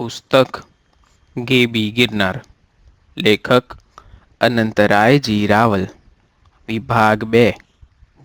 પુસ્તક ગેબી ગિરનાર. લેખક અનંતરાયજી રાવલ. વિભાગ બે,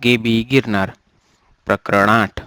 ગેબી ગિરનાર. પ્રકરણ આઠ.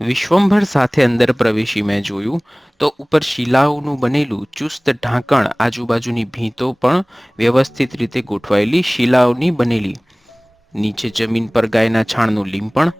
વિશ્વંભર સાથે અંદર પ્રવેશી મેં જોયું તો ઉપર શિલાઓનું બનેલું ચુસ્ત ઢાંકણ આજુબાજુની ભીંતો પણ વ્યવસ્થિત રીતે ગોઠવાયેલી શિલાઓની બનેલી. નીચે જમીન પર ગાયના છાણનું લીંપણ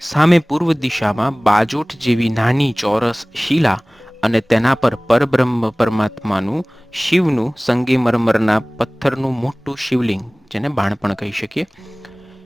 સામે પૂર્વ દિશામાં બાજોઠ જેવી નાની ચોરસ શિલા અને તેના પર પરબ્રહ્મ પરમાત્માનું શિવનું સંગીમરમરના પથ્થરનું મોટું શિવલિંગ, જેને બાણપણ કહી શકીએ.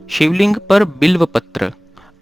શિવલિંગ પર બિલ્વપત્ર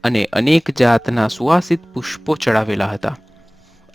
અને અનેક જાતના સુવાસિત પુષ્પો ચડાવેલા હતા.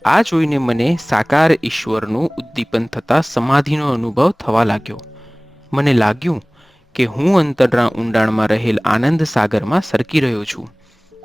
આ જોઈને મને સાકાર ઈશ્વરનું ઉદ્દીપન થતા સમાધિનો અનુભવ થવા લાગ્યો. મને લાગ્યું કે હું અંતરના ઊંડાણમાં રહેલ આનંદ સાગરમાં સરકી રહ્યો છું.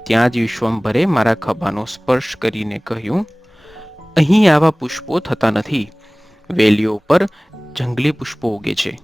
ત્યાં જ વિશ્વંભરે મારા ખભાનો સ્પર્શ કરીને કહ્યું, અહીં આવા પુષ્પો થતા નથી. વેલીઓ પર જંગલી પુષ્પો ઉગે છે.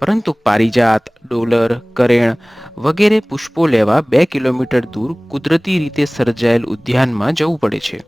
પરંતુ પારિજાત, ડોલર, કરેણ વગેરે પુષ્પો લેવા બે કિલોમીટર દૂર કુદરતી રીતે સર્જાયેલ ઉદ્યાનમાં જવું પડે છે.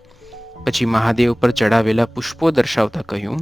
પછી મહાદેવ પર ચડાવેલા પુષ્પો દર્શાવતા કહ્યું,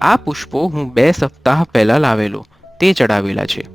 આ પુષ્પો હું બે સપ્તાહ પહેલા લાવેલો. તે ચડાવેલા છે.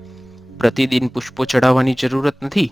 પ્રતિદિન પુષ્પો ચડાવવાની જરૂરત નથી.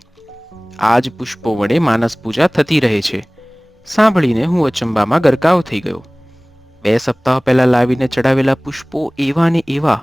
આ જ પુષ્પો વડે માનસ પૂજા થતી રહે છે. સાંભળીને હું અચંબામાં ગરકાવ થઈ ગયો. બે સપ્તાહ પહેલા લાવીને ચડાવેલા પુષ્પો એવા ને એવા,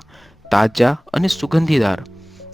તાજા અને સુગંધીદાર.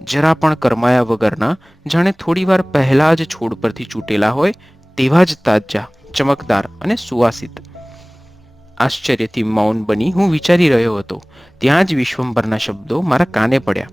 જરા પણ કરમાયા વગરના, જાણે થોડીવાર પહેલા જ છોડ પરથી ચૂંટેલા હોય, તેવા જ તાજા, ચમકદાર અને સુવાસિત. આશ્ચર્યથી મૌન બની હું વિચારી રહ્યો હતો, ત્યાં જ વિશ્વંભરના શબ્દો મારા કાને પડ્યા.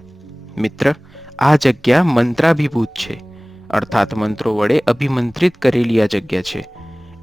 મિત્ર, આ જગ્યા મંત્રાભિભૂત છે. અર્થાત મંત્રો વડે અભિમંત્રિત કરેલી આ જગ્યા છે.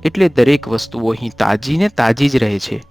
એટલે દરેક વસ્તુઓ અહીં તાજી ને તાજી જ રહે છે.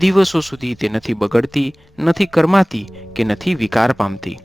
દિવસો સુધી તે નથી બગડતી, નથી કરમાતી કે નથી વિકાર પામતી.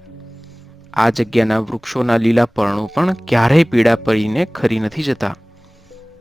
આ જગ્યાના વૃક્ષોના લીલા પર્ણો પણ ક્યારેય પીડા પડીને ખરી નથી જતા.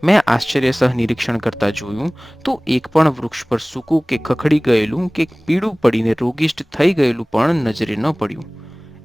મેં આશ્ચર્ય સહ નિરીક્ષણ કરતા જોયું તો એક પણ વૃક્ષ પર સૂકું કે ખખડી ગયેલું કે પીળું પડીને રોગિષ્ટ થઈ ગયેલું પણ નજરે ન પડ્યું.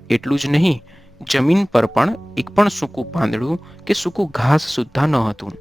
એટલું જ નહીં જમીન પર પણ એક પણ સૂકું પાંદડું કે સૂકું ઘાસ સુદ્ધા ન હતું.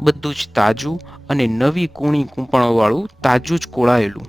બધું જ તાજું અને નવી કૂણી કૂંપણોવાળું તાજું જ કોળાયેલું.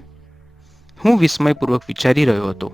હું વિસ્મયપૂર્વક વિચારી રહ્યો હતો,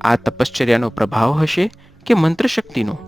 આ તપશ્ચર્યાનો પ્રભાવ હશે કે મંત્રશક્તિનો?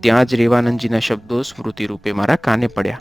ત્યાં જ રેવાનંદજીના શબ્દો સ્મૃતિ રૂપે મારા કાને પડ્યા.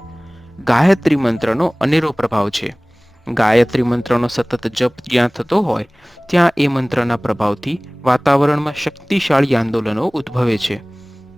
ગાયત્રી મંત્રનો અનેરો પ્રભાવ છે. ગાયત્રી મંત્રનો સતત જપ જ્યાં થતો હોય, ત્યાં એ મંત્રના પ્રભાવથી વાતાવરણમાં શક્તિશાળી આંદોલનો ઉદ્ભવે છે.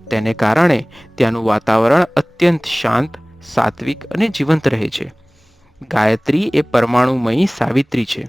તેને કારણે ત્યાંનું વાતાવરણ અત્યંત શાંત, સાત્વિક અને જીવંત રહે છે. ગાયત્રી એ પરમાણુમયી સાવિત્રી છે.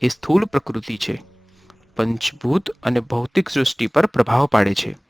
એ સ્થૂળ પ્રકૃતિ છે. પંચભૂત અને ભૌતિક સૃષ્ટિ પર પ્રભાવ પાડે છે.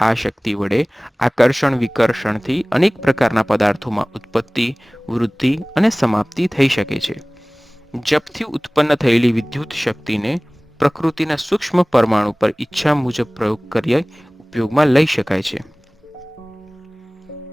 આ શક્તિ વડે આકર્ષણ વિકર્ષણથી અનેક પ્રકારના પદાર્થોમાં ઉત્પત્તિ, વૃદ્ધિ અને સમાપ્તિ થઈ શકે છે. જપથી ઉત્પન્ન થયેલી વિદ્યુત શક્તિને પ્રકૃતિના સૂક્ષ્મ પરમાણુ પર ઈચ્છા મુજબ પ્રયોગ કરી ઉપયોગમાં લઈ શકાય છે.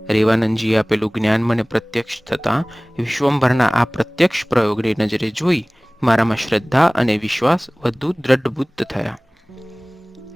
રેવાનંદજીએ આપેલું જ્ઞાન મને પ્રત્યક્ષ થતાં વિશ્વંભરના આ પ્રત્યક્ષ પ્રયોગને નજરે જોઈ મારામાં શ્રદ્ધા અને વિશ્વાસ વધુ દ્રઢબુદ્ધ થયા.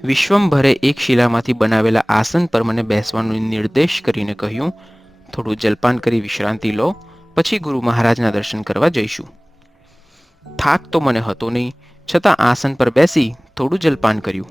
વિશ્વંભરે એક શિલામાંથી બનાવેલા આસન પર મને બેસવાનો નિર્દેશ કરીને કહ્યું, થોડું જલપાન કરી વિશ્રાંતિ લો, પછી ગુરુ મહારાજના દર્શન કરવા જઈશું. થાક તો મને હતો નહીં, છતાં આસન પર બેસી થોડું જલપાન કર્યું.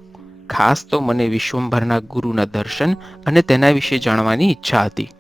ખાસ તો મને વિશ્વંભરના ગુરુના દર્શન અને તેના વિશે જાણવાની ઈચ્છા હતી.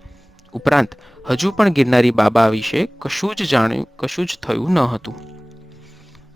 ઉપરાંત, હજુ પણ ગિરનારી બાબા વિશે કશું જ જાણ્યું, કશું જ થયું ન હતું.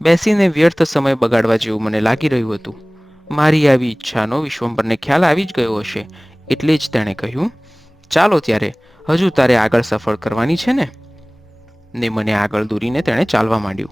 બેસીને વ્યર્થ સમય બગાડવા જેવું મને લાગી રહ્યું હતું. મારી આવી ઈચ્છાનો વિશ્વંભરને ખ્યાલ આવી જ ગયો હશે. એટલે જ તેણે કહ્યું, ચાલો ત્યારે, હજુ તારે આગળ સફળ કરવાની છે ને? ને મને આગળ દોરીને તેણે ચાલવા માંડ્યું.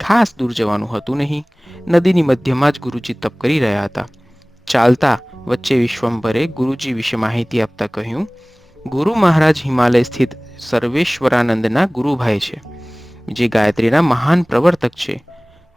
ખાસ દૂર જવાનું હતું નહીં. નદીની મધ્યમાં જ ગુરુજી તપ કરી રહ્યા હતા. ચાલતા વચ્ચે વિશ્વંભરે ગુરુજી વિશે માહિતી આપતા કહ્યું, ગુરુ મહારાજ હિમાલય સ્થિત સર્વેશ્વરાનંદના ગુરુભાઈ છે, જે ગાયત્રીના મહાન પ્રવર્તક છે.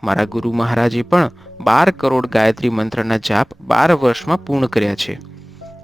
મારા ગુરુ મહારાજે પણ બાર કરોડ ગાયત્રી મંત્રના જાપ બાર વર્ષમાં પૂર્ણ કર્યા છે.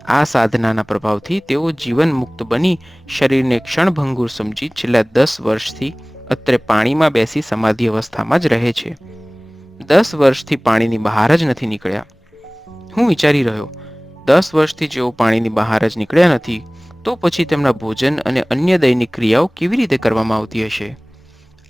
આ સાધનાના પ્રભાવથી તેઓ જીવન મુક્ત બની શરીરને ક્ષણભંગુર સમજી છેલ્લા દસ વર્ષથી અત્રે પાણીમાં બેસી સમાધિ અવસ્થામાં જ રહે છે. દસ વર્ષથી પાણીની બહાર જ નથી નીકળ્યા. હું વિચારી રહ્યો, દસ વર્ષથી જેઓ પાણીની બહાર જ નીકળ્યા નથી, તો પછી તેમના ભોજન અને અન્ય દૈનિક ક્રિયાઓ કેવી રીતે કરવામાં આવતી હશે?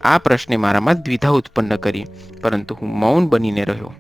આ પ્રશ્ને મારામાં દ્વિધા ઉત્પન્ન કરી, પરંતુ હું મૌન બનીને રહ્યો.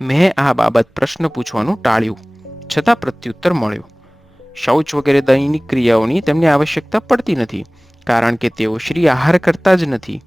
મેં આ બાબત પ્રશ્ન પૂછવાનું ટાળ્યું, છતાં પ્રત્યુત્તર મળ્યો. શૌચ વગેરે દૈનિક ક્રિયાઓની તેમને આવશ્યકતા પડતી નથી, કારણ કે તેઓ શ્રી આહાર કરતા જ નથી.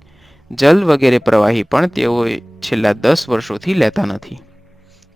જલ વગેરે પ્રવાહી પણ તેઓ છેલ્લા દસ વર્ષોથી લેતા નથી.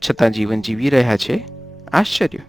છતાં જીવન જીવી રહ્યા છે? આશ્ચર્ય.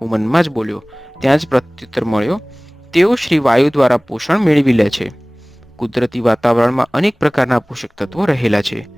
હું મનમાં જ બોલ્યો, ત્યાં જ પ્રત્યુત્તર મળ્યો, તેઓ શ્રી વાયુ દ્વારા પોષણ મેળવી લે છે. કુદરતી વાતાવરણમાં અનેક પ્રકારના પોષક તત્વો રહેલા છે.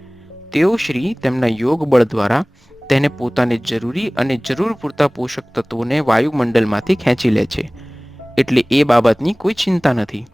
તેઓ શ્રી તેમના યોગ બળ દ્વારા તેને પોતાને જરૂરી અને જરૂર પૂરતા પોષક તત્વોને વાયુમંડળમાંથી ખેંચી લે છે. એટલે એ બાબતની કોઈ ચિંતા નથી.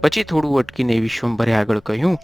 પછી થોડું અટકીને વિશ્વંભરે આગળ કહ્યું,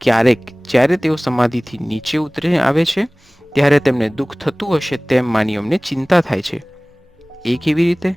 ક્યારેક જ્યારે તેઓ સમાધિથી નીચે ઉતરી આવે છે, ત્યારે તેમને દુઃખ થતું હશે તેમ માની અમને ચિંતા થાય છે. એ કેવી રીતે?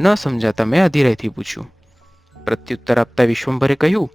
ન સમજાતા મેં અધીરાયથી પૂછ્યું. પ્રત્યુત્તર આપતા વિશ્વંભરે કહ્યું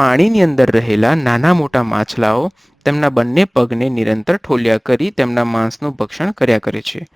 પાણીની અંદર રહેલા નાના મોટા માછલાઓ તેમના બંને પગને નિરંતર ઠોલ્યા કરી તેમના માંસનું ભક્ષણ કર્યા કરે છે.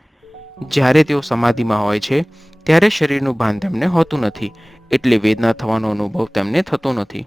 જ્યારે તેઓ સમાધિમાં હોય છે, ત્યારે શરીરનું ભાન તેમને હોતું નથી, એટલે વેદના થવાનો અનુભવ તેમને થતો નથી.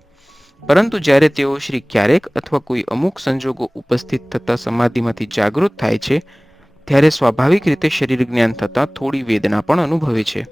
પરંતુ જ્યારે તેઓ શ્રી ક્યારેક અથવા કોઈ અમુક સંજોગો ઉપસ્થિત થતા સમાધિમાંથી જાગૃત થાય છે, ત્યારે સ્વાભાવિક રીતે શરીર જ્ઞાન થતાં થોડી વેદના પણ અનુભવે છે.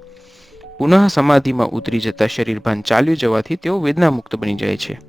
પુનઃ સમાધિમાં ઉતરી જતા શરીર ભાન ચાલ્યું જવાથી તેઓ વેદના મુક્ત બની જાય છે.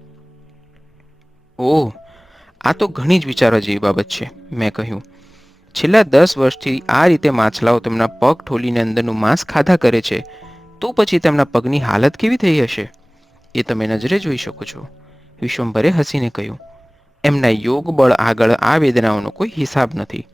ઓહ, આ તો ઘણી જ વિચારવા જેવી બાબત છે, મેં કહ્યું. છેલ્લા દસ વર્ષથી આ રીતે માછલાઓ તેમના પગ ઠોલીને અંદરનું માંસ ખાધા કરે છે, તો પછી તેમના પગની હાલત કેવી થઈ હશે? એ તમે નજરે જોઈ શકો છો. વિશ્વંભરે હસીને કહ્યું. એમના યોગ બળ આગળ આ વેદનાઓનો કોઈ હિસાબ નથી.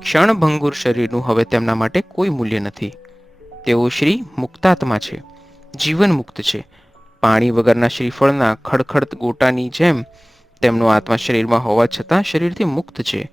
ક્ષણભંગુર શરીરનું હવે તેમના માટે કોઈ મૂલ્ય નથી. તેઓ શ્રી મુક્તાત્મા છે. જીવન મુક્ત છે. પાણી વગરના શ્રીફળના ખડખડ ગોટાની જેમ તેમનો આત્મા શરીરમાં હોવા છતાં શરીરથી મુક્ત છે.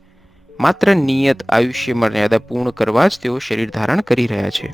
માત્ર નિયત આયુષ્ય મર્યાદા પૂર્ણ કરવા જ તેઓ શરીર ધારણ કરી રહ્યા છે.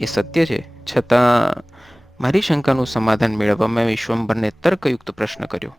એ સત્ય છે. છતાં મારી શંકાનું સમાધાન મેળવવા મેં વિશ્વંભરને તર્કયુક્ત પ્રશ્ન કર્યો.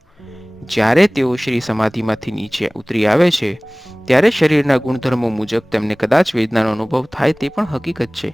જ્યારે તેઓ શ્રી સમાધિમાંથી નીચે ઉતરી આવે છે, ત્યારે શરીરના ગુણધર્મો મુજબ તેમને કદાચ વેદનાનો અનુભવ થાય તે પણ હકીકત છે.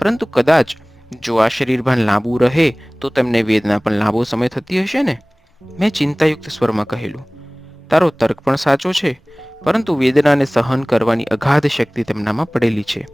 પરંતુ કદાચ જો આ શરીરભાન લાંબુ રહે, તો તેમને વેદના પણ લાંબો સમય થતી હશે ને? મેં ચિંતાયુક્ત સ્વરમાં કહેલું, તારો તર્ક પણ સાચો છે, પરંતુ વેદનાને સહન કરવાની અગાધ શક્તિ તેમનામાં પડેલી છે.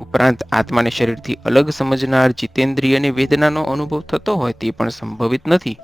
ઉપરાંત આત્માને શરીરથી અલગ સમજનાર જીતેન્દ્રિયને વેદનાનો અનુભવ થતો હોય તે પણ સંભવિત નથી.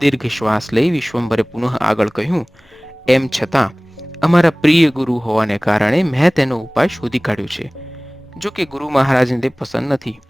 દીર્ઘ શ્વાસ લઈ વિશ્વંભરે પુનઃ આગળ કહ્યું, એમ છતાં, અમારા પ્રિય ગુરુ હોવાને કારણે મેં તેનો ઉપાય શોધી કાઢ્યો છે. જો કે ગુરુ મહારાજને તે પસંદ નથી.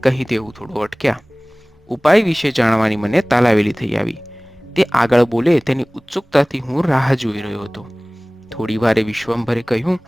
કહી તેવું થોડું અટક્યા. ઉપાય વિશે જાણવાની મને તાલાવેલી થઈ આવી. તે આગળ બોલે તેની ઉત્સુકતાથી હું રાહ જોઈ રહ્યો હતો. થોડી વારે વિશ્વંભરે કહ્યું,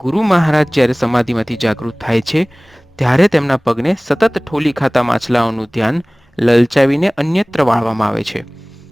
ગુરુ મહારાજ જ્યારે સમાધિમાંથી જાગૃત થાય છે, ત્યારે તેમના પગને સતત ઠોલી ખાતા માછલાઓનું ધ્યાન લલચાવીને અન્યત્ર વાળવામાં આવે છે.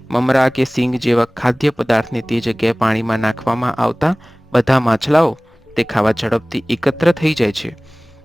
મમરા કે સિંગ જેવા ખાદ્ય પદાર્થને તે જગ્યાએ પાણીમાં નાખવામાં આવતા બધા માછલાઓ તે ખાવા ઝડપથી એકત્ર થઈ જાય છે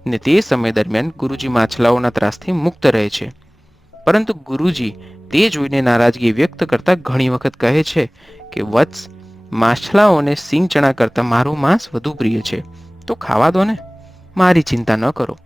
ને તે સમય દરમિયાન ગુરુજી માછલાઓના ત્રાસથી મુક્ત રહે છે. પરંતુ ગુરુજી તે જોઈને નારાજગી વ્યક્ત કરતા ઘણી વખત કહે છે કે, વત્સ, માછલાઓને સિંગ ચણા કરતાં મારું માંસ વધુ પ્રિય છે. તો ખાવા દો ને. મારી ચિંતા ન કરો.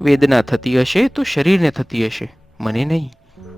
વેદના થતી હશે તો શરીરને થતી હશે. મને નહીં.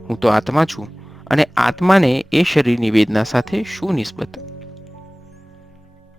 હું તો આત્મા છું અને આત્માને એ શરીરની વેદના સાથે શું નિસ્બત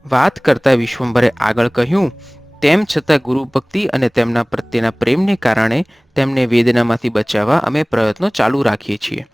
વાત કરતા વિશ્વંભરે આગળ કહ્યું, તેમ છતાં ગુરુ ભક્તિ અને તેમના પ્રત્યેના પ્રેમને કારણે તેમને વેદનામાંથી બચાવવા અમે પ્રયત્નો ચાલુ રાખીએ છીએ.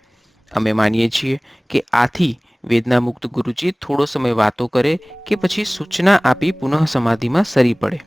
અમે માનીએ છીએ કે આથી વેદના મુક્ત ગુરુજી થોડો સમય વાતો કરે કે પછી સૂચના આપી પુનઃ સમાધિમાં સરી પડે.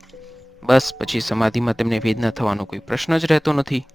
બસ, પછી સમાધિમાં તેમને વેદના થવાનો કોઈ પ્રશ્ન જ રહેતો નથી.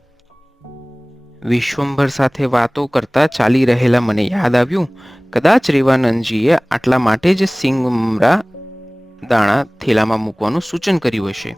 વિશ્વંભર સાથે વાતો કરતા ચાલી રહેલા મને યાદ આવ્યું, કદાચ રેવાનંદજીએ આટલા માટે જ સિંગમરા દાણા થેલામાં મૂકવાનું સૂચન કર્યું હશે.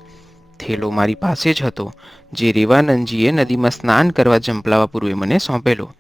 થેલો મારી પાસે જ હતો, જે રેવાનંદજીએ નદીમાં સ્નાન કરવા જંપલાવા પૂર્વે મને સોંપેલો.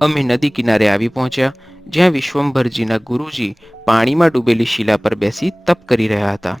અમે નદી કિનારે આવી પહોંચ્યા, જ્યાં વિશ્વંભરજીના ગુરુજી પાણીમાં ડૂબેલી શિલા પર બેસી તપ કરી રહ્યા હતા.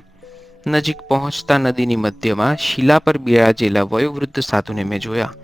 નજીક પહોંચતા નદીની મધ્યમાં શિલા પર બિરાજેલા વયોવૃદ્ધ સાધુને મેં જોયા.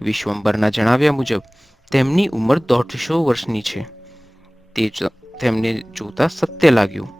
વિશ્વંભરના જણાવ્યા મુજબ, તેમની ઉંમર દોઢસો વર્ષની છે. તે તેમને જોતા સત્ય લાગ્યું.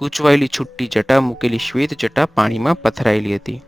ગૂંચવાયેલી છુટ્ટી જટા મૂકેલી શ્વેત જટા પાણીમાં પથરાયેલી હતી.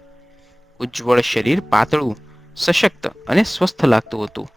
ઉજ્જવળ શરીર પાતળું, સશક્ત અને સ્વસ્થ લાગતું હતું.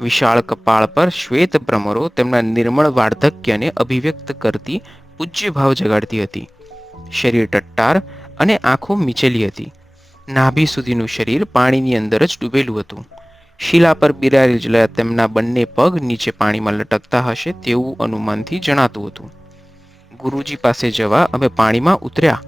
વિશાળ કપાળ પર શ્વેત ભ્રમરો તેમના નિર્મળ વાર્ધક્યને અભિવ્યક્ત કરતી પૂજ્ય ભાવ જગાડતી હતી. શરીર ટટ્ટાર અને આંખો મીચેલી હતી. નાભી સુધીનું શરીર પાણીની અંદર જ ડૂબેલું હતું. શિલા પર બિરાજેલા તેમના બંને પગ નીચે પાણીમાં લટકતા હશે તેવું અનુમાનથી જણાતું હતું. ગુરુજી પાસે જવા અમે પાણીમાં ઉતર્યા.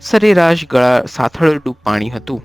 સરેરાશ ગળા સાથળડું પાણી હતું.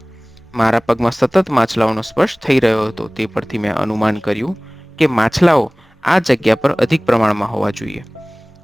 મારા પગમાં સતત માછલાઓનો સ્પર્શ થઈ રહ્યો હતો. તે પરથી મેં અનુમાન કર્યું કે માછલાઓ આ જગ્યા પર અધિક પ્રમાણમાં હોવા જોઈએ.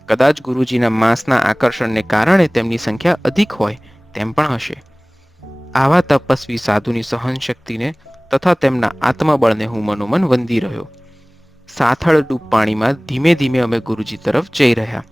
કદાચ ગુરુજીના માંસના આકર્ષણને કારણે તેમની સંખ્યા અધિક હોય, તેમ પણ હશે. આવા તપસ્વી સાધુની સહનશક્તિને તથા તેમના આત્મબળને હું મનોમન વંદી રહ્યો. સાથળ ડૂબ પાણીમાં ધીમે ધીમે અમે ગુરુજી તરફ જઈ રહ્યા.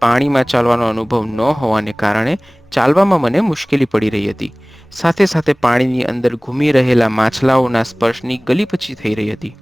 પાણીમાં ચાલવાનો અનુભવ ન હોવાને કારણે ચાલવામાં મને મુશ્કેલી પડી રહી હતી. સાથે સાથે પાણીની અંદર ઘૂમી રહેલા માછલાઓના સ્પર્શની ગલીપચી થઈ રહી હતી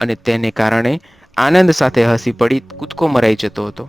અને તેને કારણે આનંદ સાથે હસી પડી, કૂદકો મરાઈ જતો હતો.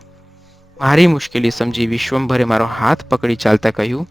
મારી મુશ્કેલી સમજી વિશ્વંભરે મારો હાથ પકડી ચાલતા કહ્યું,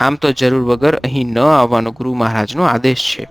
આમ તો જરૂર વગર અહીં ન આવવાનો ગુરુ મહારાજનો આદેશ છે.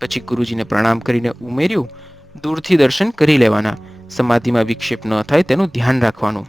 પછી ગુરુજીને પ્રણામ કરીને ઉમેર્યું, દૂરથી દર્શન કરી લેવાના. સમાધિમાં વિક્ષેપ ન થાય તેનું ધ્યાન રાખવાનું.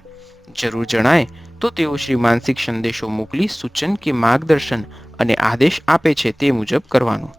જરૂર જણાય, તો તેઓ શ્રી માનસિક સંદેશો મોકલી સૂચન કે માર્ગદર્શન અને આદેશ આપે છે તે મુજબ કરવાનું.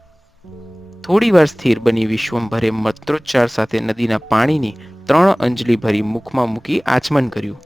થોડીવાર સ્થિર બની વિશ્વંભરે મંત્રોચ્ચાર સાથે નદીના પાણીની ત્રણ અંજલિ ભરી મુખમાં મૂકી આચમન કર્યું.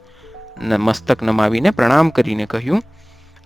મસ્તક નમાવીને પ્રણામ કરીને કહ્યું,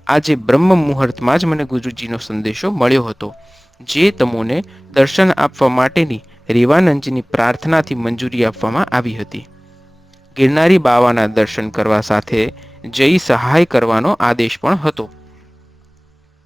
આજે બ્રહ્મ મુહૂર્તમાં જ મને ગુરુજીનો સંદેશો મળ્યો હતો. જે તમોને દર્શન આપવા માટેની રેવાનંદજીની પ્રાર્થનાથી મંજૂરી આપવામાં આવી હતી. ગિરનારી બાવાના દર્શન કરવા સાથે જઈ સહાય કરવાનો આદેશ પણ હતો.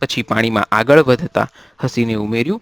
પછી પાણીમાં આગળ વધતા હસીને ઉમેર્યું,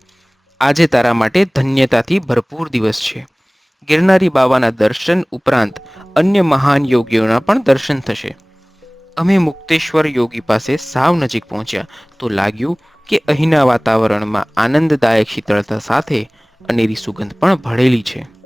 આજે તારા માટે ધન્યતાથી ભરપૂર દિવસ છે. ગિરનારી બાવાના દર્શન ઉપરાંત અન્ય મહાન યોગીઓના પણ દર્શન થશે. અમે મુક્તેશ્વર યોગી પાસે સાવ નજીક પહોંચ્યા તો લાગ્યું કે અહીંના વાતાવરણમાં આનંદદાયક શીતળતા સાથે અનેરી સુગંધ પણ ભળેલી છે.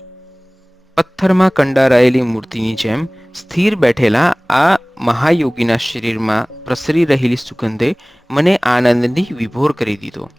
પથ્થરમાં કંડારાયેલી મૂર્તિની જેમ સ્થિર બેઠેલા આ મહાયોગીના શરીરમાં પ્રસરી રહેલી સુગંધે મને આનંદની વિભોર કરી દીધો.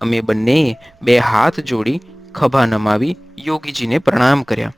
અમે બંનેએ બે હાથ જોડી ખભા નમાવી યોગીજીને પ્રણામ કર્યા.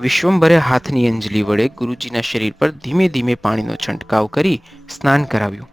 વિશ્વંભરે હાથની અંજલિ વડે ગુરુજીના શરીર પર ધીમે ધીમે પાણીનો છંટકાવ કરી સ્નાન કરાવ્યું.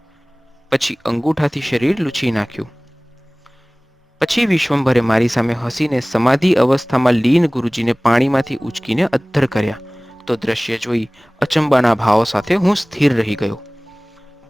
પછી અંગૂઠાથી શરીર લૂછી નાખ્યું. પછી વિશ્વંભરે મારી સામે હસીને સમાધિ અવસ્થામાં લીન ગુરુજીને પાણીમાંથી ઉચકીને અદ્ધર કર્યા. તો દ્રશ્ય જોઈ અચંબાના ભાવો સાથે હું સ્થિર રહી ગયો.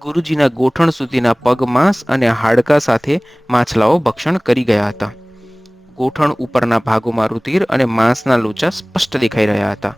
ગુરુજીના ગોઠણ સુધીના પગ માંસ અને હાડકા સાથે માછલાઓ ભક્ષણ કરી ગયા હતા. ગોઠણ ઉપરના ભાગોમાં રુધિર અને માંસના લોચા સ્પષ્ટ દેખાઈ રહ્યા હતા.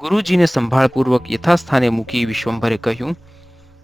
ગુરુજીને સંભાળપૂર્વક યથાસ્થાને મૂકી વિશ્વંભરે કહ્યું,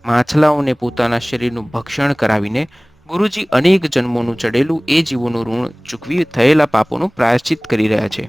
માછલાઓને પોતાના શરીરનું ભક્ષણ કરાવીને ગુરુજી અનેક જન્મોનું ચડેલું એ જીવોનું ઋણ ચૂકવી થયેલા પાપોનું પ્રાયશ્ચિત કરી રહ્યા છે.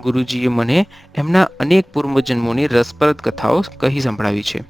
ગુરુજીએ મને એમના અનેક પૂર્વજન્મોની રસપ્રદ કથાઓ કહી સંભળાવી છે.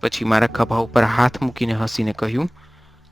પછી મારા ખભા ઉપર હાથ મૂકીને હસીને કહ્યું,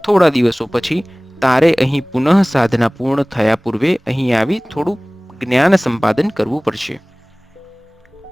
થોડા દિવસો પછી તારે અહીં પુનઃ સાધના પૂર્ણ થયા પૂર્વે અહીં આવી થોડું જ્ઞાન સંપાદન કરવું પડશે.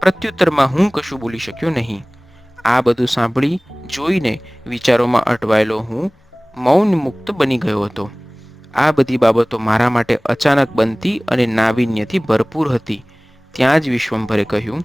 પ્રત્યુત્તરમાં હું કશું બોલી શક્યો નહીં. આ બધું સાંભળી જોઈને વિચારોમાં અટવાયેલો હું મૌન મુક્ત બની ગયો હતો. આ બધી બાબતો મારા માટે અચાનક બનતી અને નાવીન્યથી ભરપૂર હતી. ત્યાં જ વિશ્વંભરે કહ્યું,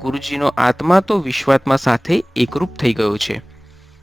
ગુરુજીનો આત્મા તો વિશ્વાત્મા સાથે એકરૂપ થઈ ગયો છે.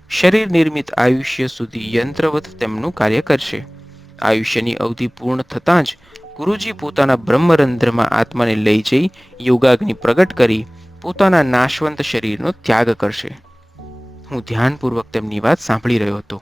શરીર નિર્મિત આયુષ્ય સુધી યંત્રવત તેમનું કાર્ય કરશે. આયુષ્યની અવધિ પૂર્ણ થતાં જ ગુરુજી પોતાના બ્રહ્મરંધ્રમાં આત્માને લઈ જઈ યોગાગ્નિ પ્રગટ કરી પોતાના નાશવંત શરીરનો ત્યાગ કરશે. હું ધ્યાનપૂર્વક તેમની વાત સાંભળી રહ્યો હતો.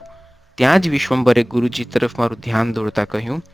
ત્યાં જ વિશ્વંભરે ગુરુજી તરફ મારું ધ્યાન દોરતા કહ્યું,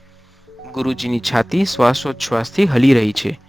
ગુરુજીની છાતી શ્વાસોચ્છ્વાસથી હલી રહી છે.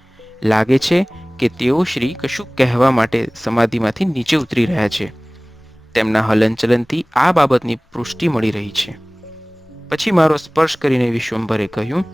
લાગે છે કે તેઓ શ્રી કશું કહેવા માટે સમાધિમાંથી નીચે ઉતરી રહ્યા છે. તેમના હલનચલનથી આ બાબતની પુષ્ટિ મળી રહી છે. પછી મારો સ્પર્શ કરીને વિશ્વંભરે કહ્યું,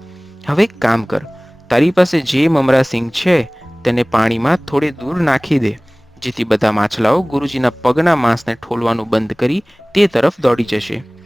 હવે કામ કર. તારી પાસે જે મમરા સિંહ છે, તેને પાણીમાં થોડે દૂર નાખી દે, જેથી બધા માછલાઓ ગુરુજીના પગના માંસને ઠોલવાનું બંધ કરી તે તરફ દોડી જશે.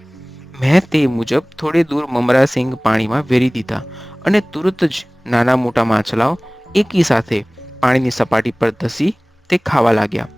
મેં તે મુજબ થોડે દૂર મમરા સિંગ પાણીમાં વેરી દીધા અને તુરત જ નાના મોટા માછલાઓ એકી સાથે પાણીની સપાટી પર ધસી તે ખાવા લાગ્યા.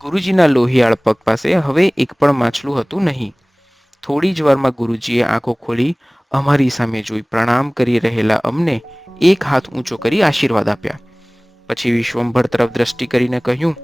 ગુરુજીના લોહિયાળ પગ પાસે હવે એક પણ માછલું હતું નહીં. થોડી જ વારમાં ગુરુજીએ આંખો ખોલી અમારી સામે જોઈ પ્રણામ કરી રહેલા અમને એક હાથ ઊંચો કરી આશીર્વાદ આપ્યા. પછી વિશ્વંભર તરફ દ્રષ્ટિ કરીને કહ્યું,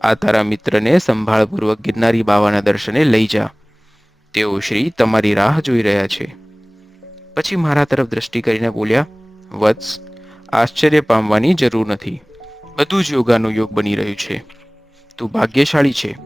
આ તારા મિત્રને સંભાળપૂર્વક ગિરનારી બાવાના દર્શને લઈ જા. તેઓ શ્રી તમારી રાહ જોઈ રહ્યા છે. પછી મારા તરફ દ્રષ્ટિ કરીને બોલ્યા, વત્સ, આશ્ચર્ય પામવાની જરૂર નથી. બધું જ યોગાનું યોગ બની રહ્યું છે. તું ભાગ્યશાળી છે.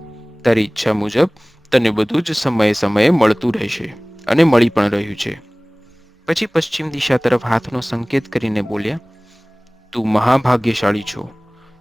તારી ઈચ્છા મુજબ તને બધું જ સમયે સમયે મળતું રહેશે અને મળી પણ રહ્યું છે. પછી પશ્ચિમ દિશા તરફ હાથનો સંકેત કરીને બોલ્યા, તું મહાભાગ્યશાળી છો.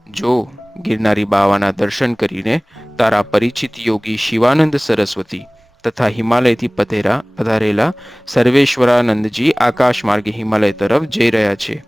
જો ગિરનારી બાવાના દર્શન કરીને તારા પરિચિત યોગી શિવાનંદ સરસ્વતી તથા હિમાલયથી પધેરા, પધારેલા સર્વેશ્વરાનંદજી આકાશ માર્ગે હિમાલય તરફ જઈ રહ્યા છે.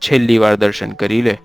છેલ્લી વાર દર્શન કરી લે.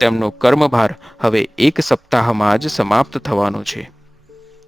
તેમનો કર્મભાર હવે એક સપ્તાહમાં જ સમાપ્ત થવાનો છે.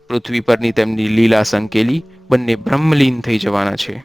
પૃથ્વી પરની તેમની લીલા સંકેલી બંને બ્રહ્મલીન થઈ જવાના છે.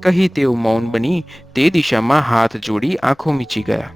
કહી તેઓ મૌન બની તે દિશામાં હાથ જોડી આંખો મીચી ગયા.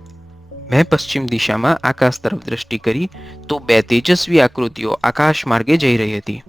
મેં પશ્ચિમ દિશામાં આકાશ તરફ દ્રષ્ટિ કરી તો બે તેજસ્વી આકૃતિઓ આકાશ માર્ગે જઈ રહી હતી.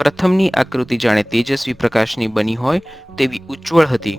પ્રથમની આકૃતિ જાણે તેજસ્વી પ્રકાશની બની હોય તેવી ઉજ્જવળ હતી.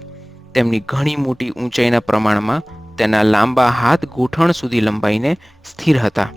તેમની ઘણી મોટી ઊંચાઈના પ્રમાણમાં તેના લાંબા હાથ ગોઠણ સુધી લંબાઈને સ્થિર હતા.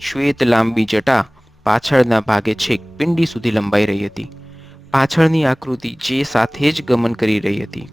શ્વેત લાંબી જટા પાછળના ભાગે છેક પિંડી સુધી લંબાઈ રહી હતી. પાછળની આકૃતિ જે સાથે જ ગમન કરી રહી હતી.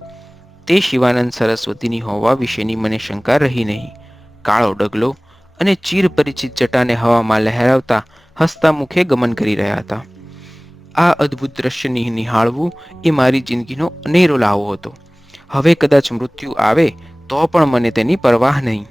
તે શિવાનંદ સરસ્વતીની હોવા વિશેની મને શંકા રહી નહીં. કાળો ડગલો અને ચીર પરિચિત જટાને હવામાં લહેરાવતા હસતા મુખે ગમન કરી રહ્યા હતા. આ અદ્ભુત દ્રશ્યની નિહાળવું એ મારી જિંદગીનો અનેરો લાવો હતો. હવે કદાચ મૃત્યુ આવે તો પણ મને તેની પરવાહ નહીં.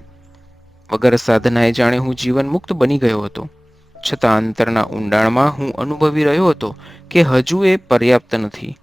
વગર સાધનાએ જાણે હું જીવન મુક્ત બની ગયો હતો. છતાં અંતરના ઊંડાણમાં હું અનુભવી રહ્યો હતો કે હજુ એ પર્યાપ્ત નથી.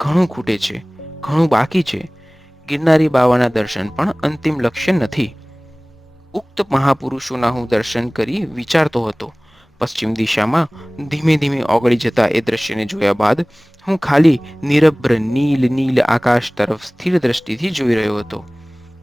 ઘણું ખૂટે છે, ઘણું બાકી છે. ગિરનારી બાવાના દર્શન પણ અંતિમ લક્ષ્ય નથી. ઉક્ત મહાપુરુષોના હું દર્શન કરી વિચારતો હતો. પશ્ચિમ દિશામાં ધીમે ધીમે ઓગળી જતા એ દ્રશ્યને જોયા બાદ હું ખાલી નિરભ્ર નીલ નીલ આકાશ તરફ સ્થિર દ્રષ્ટિથી જોઈ રહ્યો હતો.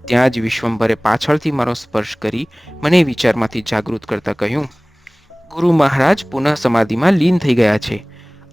ત્યાં જ વિશ્વંભરે પાછળથી મારો સ્પર્શ કરી મને વિચારમાંથી જાગૃત કરતા કહ્યું, ગુરુ મહારાજ, પુનઃ સમાધિમાં લીન થઈ ગયા છે.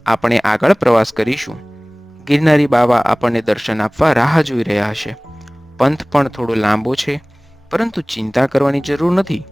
આપણે આગળ પ્રવાસ કરીશું. ગિરનારી બાવા આપણને દર્શન આપવા રાહ જોઈ રહ્યા હશે. પંથ પણ થોડો લાંબો છે, પરંતુ ચિંતા કરવાની જરૂર નથી.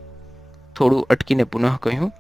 થોડું અટકીને પુનઃ કહ્યું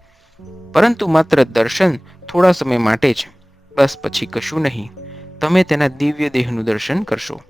પરંતુ માત્ર દર્શન થોડા સમય માટે જ. બસ પછી કશું નહીં. તમે તેના દિવ્ય દેહનું દર્શન કરશો.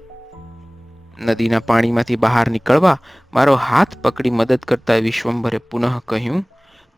નદીના પાણીમાંથી બહાર નીકળવા મારો હાથ પકડી મદદ કરતા વિશ્વંભરે પુનઃ કહ્યું,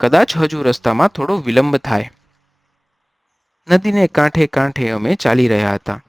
કદાચ હજુ રસ્તામાં થોડો વિલંબ થાય. નદીને કાંઠે કાંઠે અમે ચાલી રહ્યા હતા.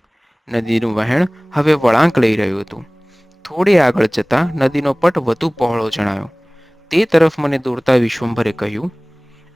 નદીનું વહેણ હવે વળાંક લઈ રહ્યું હતું. થોડે આગળ જતા નદીનો પટ વધુ પહોળો જણાયો. તે તરફ મને દોડતા વિશ્વંભરે કહ્યું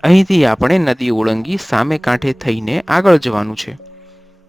અહીંથી આપણે નદી ઓળંગી સામે કાંઠે થઈને આગળ જવાનું છે.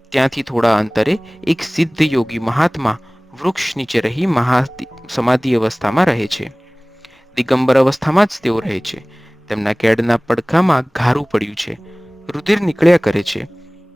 ત્યાંથી થોડા અંતરે એક સિદ્ધ યોગી મહાત્મા વૃક્ષ નીચે રહી મહા સમાધિ અવસ્થામાં રહે છે. દિગંબર અવસ્થામાં જ તેઓ રહે છે. તેમના કેડના પડખામાં ઘારું પડ્યું છે. રુધિર નીકળ્યા કરે છે.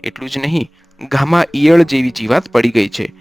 એટલું જ નહીં ઘામાં ઈયળ જેવી જીવાત પડી ગઈ છે.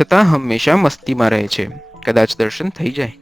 છતાં હંમેશા મસ્તીમાં રહે છે. કદાચ દર્શન થઈ જાય.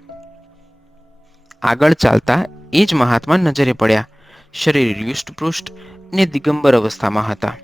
આગળ ચાલતા એ જ મહાત્મા નજરે પડ્યા. શરીર યુષ્ટપૃષ્ઠ ને દિગંબર અવસ્થામાં હતા.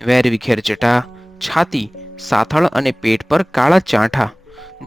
વેર વિખેર જટા છાતી, સાથળ અને પેટ પર કાળા ચાંઠા.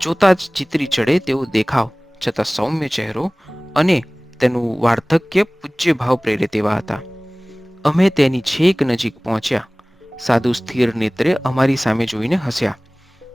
જોતા જ ચિતરી ચડે તેવો દેખાવ, છતાં સૌમ્ય ચહેરો અને તેનું વાર્ધક્ય પૂજ્ય ભાવ પ્રેરે તેવા હતા. અમે તેની છેક નજીક પહોંચ્યા. સાધુ સ્થિર નેત્રે અમારી સામે જોઈને હસ્યા.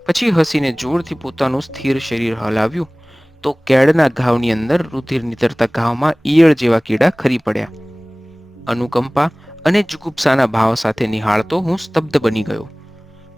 પછી હસીને જોરથી પોતાનું સ્થિર શરીર હલાવ્યું, તો કેળના ઘાવની અંદર રુધિર નીતરતા ઘાવમાં ઈયળ જેવા કીડા ખરી પડ્યા. અનુકંપા અને જુગુપ્સાના ભાવ સાથે નિહાળતો હું સ્તબ્ધ બની ગયો.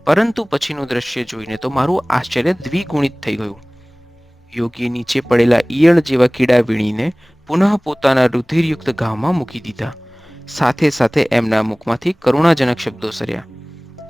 પરંતુ પછીનું દ્રશ્ય જોઈને તો મારું આશ્ચર્ય દ્વિગુણિત થઈ ગયું. યોગી નીચે પડેલા ઈયળ જેવા કીડા વીણીને પુનઃ પોતાના રુધિરયુક્ત ઘાવમાં મૂકી દીધા. સાથે સાથે એમના મુખમાંથી કરુણાજનક શબ્દો સર્યા.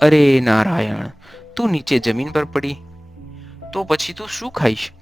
અરે નારાયણ, તું નીચે જમીન પર પડી. તો પછી તું શું ખાઈશ?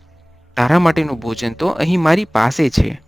તારા માટેનું ભોજન તો અહીં મારી પાસે છે.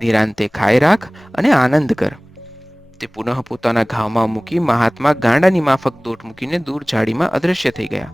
નિરાંતે ખાઈ રાખ અને આનંદ કર. તે પુનઃ પોતાના ઘાવમાં મૂકી મહાત્મા ગાંડાની માફક દોટ મૂકીને દૂર ઝાડીમાં અદૃશ્ય થઈ ગયા.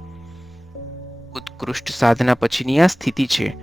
ઉત્કૃષ્ટ સાધના પછીની આ સ્થિતિ છે.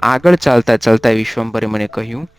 આગળ ચાલતા ચાલતા વિશ્વંભરે મને કહ્યું,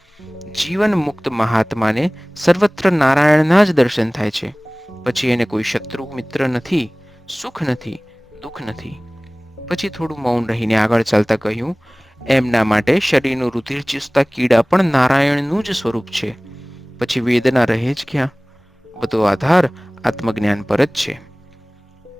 જીવન મુક્ત મહાત્માને સર્વત્ર નારાયણના જ દર્શન થાય છે. પછી એને કોઈ શત્રુ, મિત્ર નથી, સુખ નથી, દુઃખ નથી. પછી થોડું મૌન રહીને આગળ ચાલતા કહ્યું, એમના માટે શરીરનું રુધિર ચૂસતા કીડા પણ નારાયણનું જ સ્વરૂપ છે. પછી વેદના રહે જ ક્યાં? બધો આધાર આત્મજ્ઞાન પર જ છે.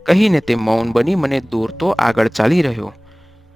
કહીને તે મૌન બની મને દોરતો આગળ ચાલી રહ્યો.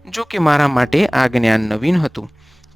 જો કે મારા માટે આ જ્ઞાન નવીન હતું.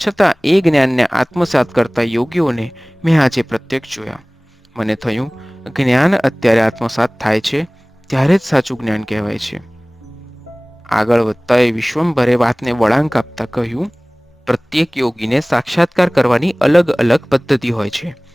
છતાં એ જ્ઞાનને આત્મસાત કરતા યોગીઓને મેં આજે પ્રત્યક્ષ જોયા. મને થયું, જ્ઞાન અત્યારે આત્મસાત થાય છે, ત્યારે જ સાચું જ્ઞાન કહેવાય છે. આગળ વધતા એ વિશ્વંભરે વાતને વળાંક આપતા કહ્યું, પ્રત્યેક યોગીને સાક્ષાત્કાર કરવાની અલગ અલગ પદ્ધતિ હોય છે.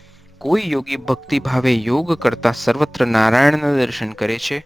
કોઈ યોગી ભક્તિભાવે યોગ કરતા સર્વત્ર નારાયણના દર્શન કરે છે,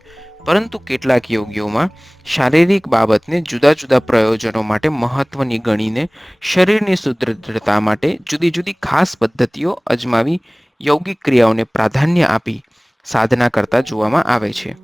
પરંતુ કેટલાક યોગીઓમાં શારીરિક બાબતને જુદા જુદા પ્રયોજનો માટે મહત્વની ગણીને શરીરની સુદૃઢતા માટે જુદી જુદી ખાસ પદ્ધતિઓ અજમાવી યોગિક ક્રિયાઓને પ્રાધાન્ય આપી સાધના કરતા જોવામાં આવે છે.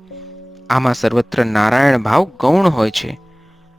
આમાં સર્વત્ર નારાયણ ભાવ ગૌણ હોય છે.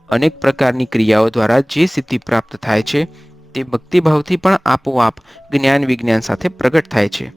અનેક પ્રકારની ક્રિયાઓ દ્વારા જે સિદ્ધિ પ્રાપ્ત થાય છે તે ભક્તિભાવથી પણ આપોઆપ જ્ઞાન વિજ્ઞાન સાથે પ્રગટ થાય છે.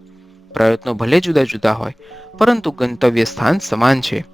પ્રયત્નો ભલે જુદા જુદા હોય, પરંતુ ગંતવ્ય સ્થાન સમાન છે.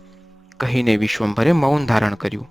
કહીને વિશ્વંભરે મૌન ધારણ કર્યું.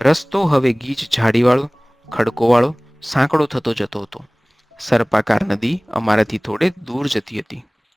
રસ્તો હવે ગીચ ઝાડીવાળો, ખડકોવાળો, સાંકડો થતો જતો હતો. સર્પાકાર નદી અમારાથી થોડે દૂર જતી હતી.